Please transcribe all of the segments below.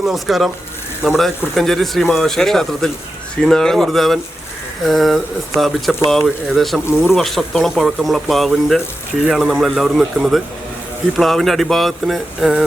എല്ലാവർക്കും നമസ്കാരം. നമ്മുടെ കുറുക്കഞ്ചേരി ശ്രീ മഹാവിഷ്ണു ക്ഷേത്രത്തിൽ ശ്രീനാരായണ ഗുരുദേവൻ സ്ഥാപിച്ച പ്ലാവ് ഏകദേശം നൂറ് വർഷത്തോളം പഴക്കമുള്ള പ്ലാവിന്റെ കീഴാണ് നമ്മളെല്ലാവരും നിൽക്കുന്നത്. ഈ പ്ലാവിന്റെ അടിഭാഗത്തിന്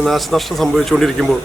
നാശനഷ്ടം സംഭവിച്ചുകൊണ്ടിരിക്കുമ്പോൾ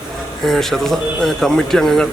ക്ഷേത്ര കമ്മിറ്റി അംഗങ്ങൾ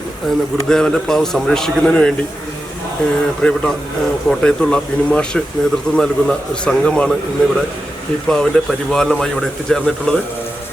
ഗുരുദേവന്റെ പ്ലാവ് സംരക്ഷിക്കുന്നതിന് വേണ്ടി പ്രിയപ്പെട്ട കോട്ടയത്തുള്ള ബിനുമാഷ് നേതൃത്വം നൽകുന്ന ഒരു സംഘമാണ് ഇന്നിവിടെ ഈ പ്ലാവിന്റെ പരിപാലനമായി ഇവിടെ എത്തിച്ചേർന്നിട്ടുള്ളത്.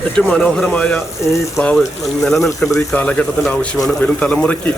ഏറ്റവും മനോഹരമായ ഈ പ്ലാവ് നിലനിൽക്കേണ്ടത് ഈ കാലഘട്ടത്തിന്റെ ആവശ്യമാണ്. വരും തലമുറയ്ക്ക്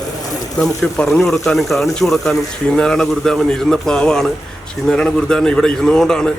നമുക്ക് പറഞ്ഞു കൊടുക്കാനും കാണിച്ചു കൊടുക്കാനും ശ്രീനാരായണ ഗുരുദേവൻ ഇരുന്ന പ്ലാവാണ്. ശ്രീനാരായണ ഗുരുദേവൻ ഇവിടെ ഇരുന്നുകൊണ്ടാണ്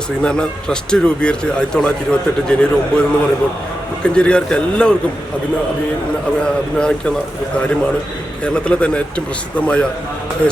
ശ്രീനാരായണ ട്രസ്റ്റ് രൂപീകരിച്ച് ആയിരത്തി തൊള്ളായിരത്തി ഇരുപത്തെട്ട് ജനുവരി ഒമ്പത് എന്ന് പറയുമ്പോൾ മുക്കഞ്ചേരിക്കാർക്ക് എല്ലാവർക്കും അഭിന അഭിന അഭി- അഭിമാനിക്കുന്ന ഒരു കാര്യമാണ്. കേരളത്തിലെ തന്നെ ഏറ്റവും പ്രസിദ്ധമായ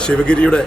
ശിവഗിരിയുടെ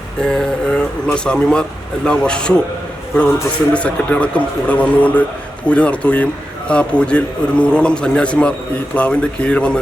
ഉള്ള സ്വാമിമാർ എല്ലാ വർഷവും ഇവിടെ വന്ന് പ്രസിഡന്റ് സെക്രട്ടറി അടക്കം ഇവിടെ വന്നുകൊണ്ട് പൂജ നടത്തുകയും ആ പൂജയിൽ ഒരു നൂറോളം സന്യാസിമാർ ഈ പ്ലാവിന്റെ കീഴിൽ വന്ന്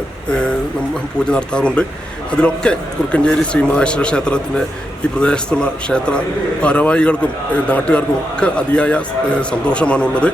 പൂജ നടത്താറുണ്ട്. അതിലൊക്കെ കുറുക്കഞ്ചേരി ശ്രീ മഹേശ്വര ക്ഷേത്രത്തിന്റെ ഈ പ്രദേശത്തുള്ള ക്ഷേത്ര ഭാരവാഹികൾക്കും നാട്ടുകാർക്കും ഒക്കെ അതിയായ സന്തോഷമാണുള്ളത്.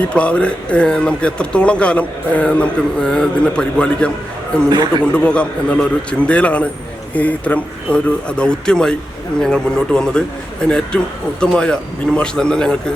ഈ പ്ലാവിനെ നമുക്ക് എത്രത്തോളം കാലം നമുക്ക് ഇതിനെ പരിപാലിക്കാം മുന്നോട്ട് കൊണ്ടുപോകാം എന്നുള്ള ഒരു ചിന്തയിലാണ് ഈ ഇത്തരം ഒരു ദൗത്യമായി ഞങ്ങൾ മുന്നോട്ട് വന്നത്. അതിന് ഏറ്റവും ഉത്തമമായ ബിനുമാഷ് തന്നെ ഞങ്ങൾക്ക്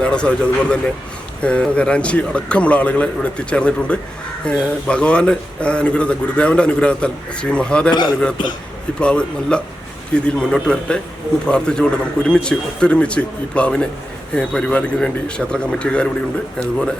നേടാൻ സാധിച്ചു. അതുപോലെ തന്നെ കരാഞ്ചി അടക്കമുള്ള ആളുകളെ ഇവിടെ എത്തിച്ചേർന്നിട്ടുണ്ട്. ഭഗവാന്റെ അനുഗ്രഹത്തെ ഗുരുദേവന്റെ അനുഗ്രഹത്താൽ ശ്രീ മഹാദേവന്റെ അനുഗ്രഹത്താൽ ഈ പ്ലാവ് നല്ല രീതിയിൽ മുന്നോട്ട് വരട്ടെ എന്ന് പ്രാർത്ഥിച്ചുകൊണ്ട് നമുക്ക് ഒരുമിച്ച് ഒത്തൊരുമിച്ച് ഈ പ്ലാവിനെ പരിപാലിക്കുന്നതിന് വേണ്ടി ക്ഷേത്ര കമ്മിറ്റിക്കാർ ഇവിടെയുണ്ട് അതുപോലെ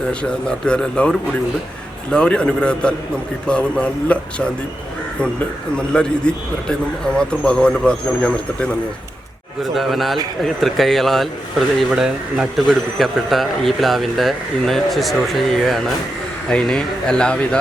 നാട്ടുകാരെല്ലാവരും കൂടിയുണ്ട് എല്ലാവരും അനുഗ്രഹത്താൽ നമുക്ക് ഈ പ്ലാവ് നല്ല ശാന്തി ഉണ്ട്. നല്ല രീതി വരട്ടെ എന്ന് മാത്രം ഭഗവാന്റെ പ്രാർത്ഥനയാണ് ഞാൻ നിർത്തട്ടെ. നന്ദി. ഗുരുദേവനാൽ തൃക്കൈകളാൽ ഇവിടെ നട്ടുപിടിപ്പിക്കപ്പെട്ട ഈ പ്ലാവിന്റെ ഇന്ന് ശുശ്രൂഷ ചെയ്യുകയാണ്. അതിന് എല്ലാവിധ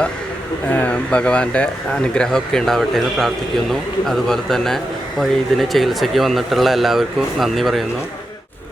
ഭഗവാന്റെ അനുഗ്രഹമൊക്കെ ഉണ്ടാവട്ടെ എന്ന് പ്രാർത്ഥിക്കുന്നു. അതുപോലെ തന്നെ ഇതിന് ചികിത്സയ്ക്ക് വന്നിട്ടുള്ള എല്ലാവർക്കും നന്ദി പറയുന്നു.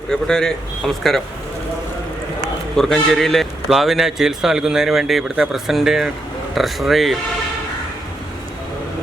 പ്രിയപ്പെട്ടവരെ നമസ്കാരം. കുറുക്കഞ്ചേരിയിലെ പ്ലാവിന് ചികിത്സ നൽകുന്നതിന് വേണ്ടി ഇവിടുത്തെ പ്രസിഡന്റ് ട്രഷറി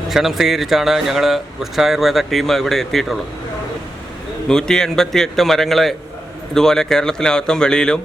ക്ഷണം സ്വീകരിച്ചാണ് ഞങ്ങൾ വൃക്ഷായുർവേദ ടീം ഇവിടെ എത്തിയിട്ടുള്ളത്. നൂറ്റി എൺപത്തി എട്ട് മരങ്ങളെ ഇതുപോലെ കേരളത്തിനകത്തും വെളിയിലും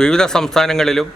വിവിധ സംസ്ഥാനങ്ങളിലും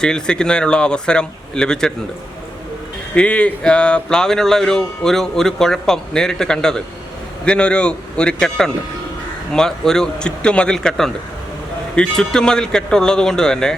ചികിത്സിക്കുന്നതിനുള്ള അവസരം ലഭിച്ചിട്ടുണ്ട്. ഈ പ്ലാവിനുള്ള ഒരു ഒരു ഒരു കുഴപ്പം നേരിട്ട് കണ്ടത് ഇതിനൊരു ഒരു കെട്ടുണ്ട്. ഒരു ചുറ്റുമതിൽ കെട്ടുണ്ട്. ഈ ചുറ്റുമതിൽ കെട്ടുള്ളത് കൊണ്ട് തന്നെ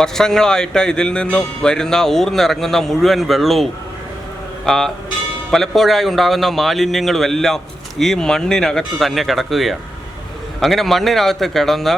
വർഷങ്ങളായിട്ട് ഇതിൽ നിന്ന് വരുന്ന ഊർന്നിറങ്ങുന്ന മുഴുവൻ വെള്ളവും പലപ്പോഴായി ഉണ്ടാകുന്ന മാലിന്യങ്ങളും എല്ലാം ഈ മണ്ണിനകത്ത് തന്നെ കിടക്കുകയാണ്. അങ്ങനെ മണ്ണിനകത്ത് കിടന്ന്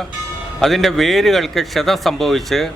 അതിന്റെ വേരുകൾക്ക് ക്ഷതം സംഭവിച്ച്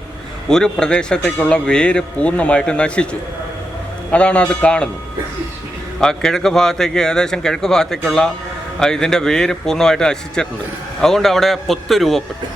ഒരു പ്രദേശത്തേക്കുള്ള വേര് പൂർണമായിട്ട് നശിച്ചു. അതാണ് അത് കാണുന്നത്. ആ കിഴക്ക് ഭാഗത്തേക്ക് ഏകദേശം കിഴക്ക് ഭാഗത്തേക്കുള്ള ഇതിന്റെ വേര് പൂർണമായിട്ട് നശിച്ചിട്ടുണ്ട്. അതുകൊണ്ട് അവിടെ പൊത്ത് രൂപപ്പെട്ടു.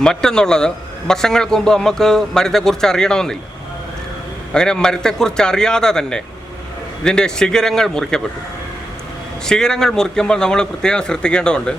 മറ്റൊന്നുള്ളത് വർഷങ്ങൾക്ക് മുമ്പ് നമുക്ക് മരത്തെക്കുറിച്ച് അറിയണമെന്നില്ല. അങ്ങനെ മരത്തെക്കുറിച്ച് അറിയാതെ തന്നെ ഇതിന്റെ ശിഖരങ്ങൾ മുറിക്കപ്പെട്ടു. ശിഖരങ്ങൾ മുറിക്കുമ്പോൾ നമ്മൾ പ്രത്യേകം ശ്രദ്ധിക്കേണ്ടതുണ്ട്.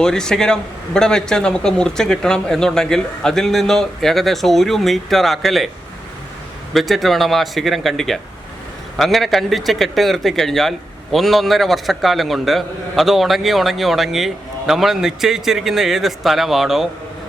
ഒരു ശിഖരം ഇവിടെ വെച്ച് നമുക്ക് മുറിച്ച് കിട്ടണം എന്നുണ്ടെങ്കിൽ അതിൽ നിന്ന് ഏകദേശം ഒരു മീറ്റർ അകലെ വെച്ചിട്ട് വേണം ആ ശിഖരം കണ്ടിക്കാൻ അങ്ങനെ കണ്ടിച്ച് കെട്ടി നിർത്തി കഴിഞ്ഞാൽ ഒന്നൊന്നര വർഷക്കാലം കൊണ്ട് അത് ഉണങ്ങി ഉണങ്ങി ഉണങ്ങി നമ്മൾ നിശ്ചയിച്ചിരിക്കുന്ന ഏത് സ്ഥലമാണോ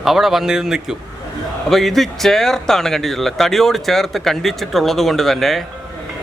അവിടെ വന്നിരുന്ന് നിൽക്കും. അപ്പോൾ ഇത് ചേർത്താണ് കണ്ടിട്ടുള്ളത് തടിയോട് ചേർത്ത് കണ്ടിച്ചിട്ടുള്ളത് കൊണ്ട് തന്നെ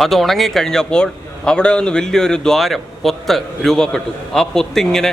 അത് ഉണങ്ങിക്കഴിഞ്ഞപ്പോൾ അവിടെ നിന്ന് വലിയൊരു ദ്വാരം പൊത്ത് രൂപപ്പെട്ടു. ആ പൊത്തിങ്ങനെ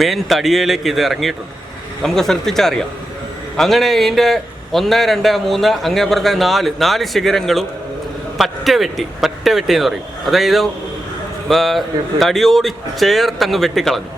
മെയിൻ തടിയയിലേക്ക് ഇത് ഇറങ്ങിയിട്ടുണ്ട്. നമുക്ക് ശ്രദ്ധിച്ചറിയാം അങ്ങനെ ഇതിന്റെ ഒന്ന് രണ്ട് മൂന്ന് അങ്ങേപ്പുറത്തെ നാല് നാല് ശിഖരങ്ങളും പറ്റവെട്ടി പറ്റവെട്ടി പറ്റ വെട്ടി എന്ന് പറയും. അതായത് തടിയോട് ചേർത്തങ്ങ് വെട്ടിക്കളഞ്ഞു.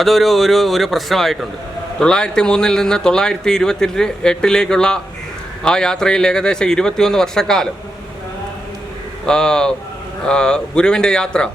അതൊരു ഒരു ഒരു പ്രശ്നമായിട്ടുണ്ട്. തൊള്ളായിരത്തി മൂന്നിൽ നിന്ന് തൊള്ളായിരത്തി ഇരുപത്തി എട്ടിലേക്കുള്ള ആ യാത്രയിൽ ഏകദേശം ഇരുപത്തിയൊന്ന് വർഷക്കാലം ഗുരുവിന്റെ യാത്ര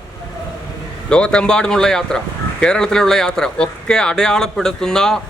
ലോകത്തെമ്പാടുമുള്ള യാത്ര കേരളത്തിലുള്ള യാത്ര ഒക്കെ അടയാളപ്പെടുത്തുന്ന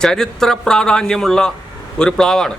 ചരിത്ര പ്രാധാന്യമുള്ള ഒരു പ്ലാവാണ്.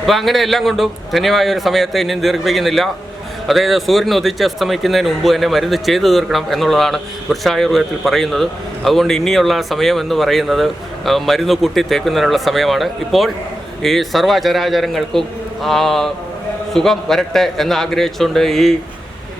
അപ്പോൾ അങ്ങനെ എല്ലാം കൊണ്ടും ധന്യമായ ഒരു സമയത്തെ ഇനിയും ദീർഘിപ്പിക്കുന്നില്ല. അതായത് സൂര്യൻ ഉദിച്ച് അസ്തമിക്കുന്നതിന് മുമ്പ് തന്നെ മരുന്ന് ചെയ്തു തീർക്കണം എന്നുള്ളതാണ് വൃക്ഷായുർവേദത്തിൽ പറയുന്നത്. അതുകൊണ്ട് ഇനിയുള്ള സമയം എന്ന് പറയുന്നത് മരുന്ന് കൂട്ടി തേക്കുന്നതിനുള്ള സമയമാണ്. ഇപ്പോൾ ഈ സർവചരാചരങ്ങൾക്കും ആ, സുഖം വരട്ടെ എന്ന് ആഗ്രഹിച്ചുകൊണ്ട് ഈ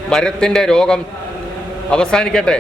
മരത്തിന്റെ രോഗം അവസാനിക്കട്ടെ.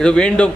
ഇത് വീണ്ടും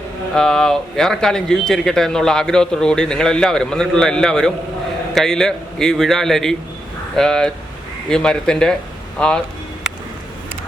ഏറെക്കാലം ജീവിച്ചിരിക്കട്ടെ എന്നുള്ള ആഗ്രഹത്തോടു കൂടി നിങ്ങളെല്ലാവരും വന്നിട്ടുള്ള എല്ലാവരും കയ്യിൽ ഈ വിഴാലരി ഈ മരത്തിന്റെ ആ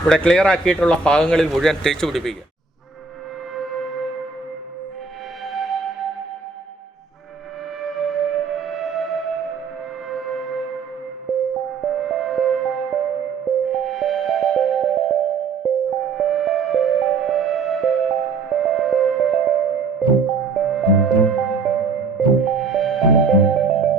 ഇവിടെ ക്ലിയർ ആക്കിയിട്ടുള്ള ഭാഗങ്ങളിൽ മുഴുവൻ തിരിച്ചു പിടിപ്പിക്കുക